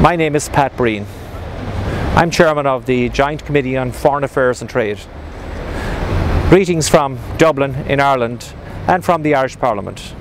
My name is Pat Breen. I'm chairman of the Joint Committee on Foreign Affairs and Trade. Greetings from Dublin in Ireland and from the Irish Parliament.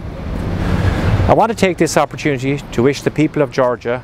I want to take this opportunity to wish the people of Georgia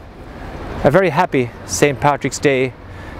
a very happy St. Patrick's Day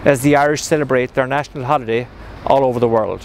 as the Irish celebrate their national holiday all over the world.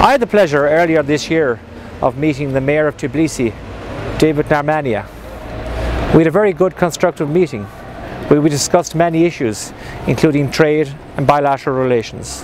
I had the pleasure earlier this year of meeting the Mayor of Tbilisi, David Narmania. We had a very good constructive meeting where we discussed many issues including trade and bilateral relations.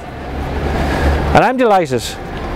And I'm delighted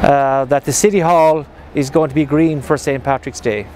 uh, that the City Hall is going to be green for St. Patrick's Day.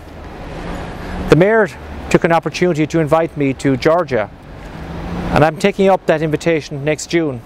The Mayor took an opportunity to invite me to Georgia and I'm taking up that invitation next June.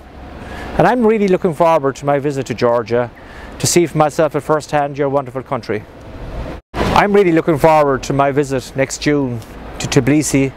And I'm really looking forward to my visit to Georgia to see for myself at first hand your wonderful country. I'm really looking forward to my visit next June to Tbilisi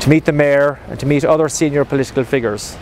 to meet the Mayor and to meet other senior political figures.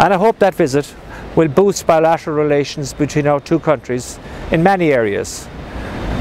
And I hope that visit will boost bilateral relations between our two countries in many areas,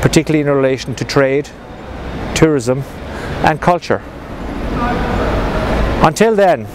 particularly in relation to trade, tourism and culture. Until then,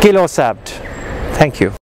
Kilo Sabt. Thank you.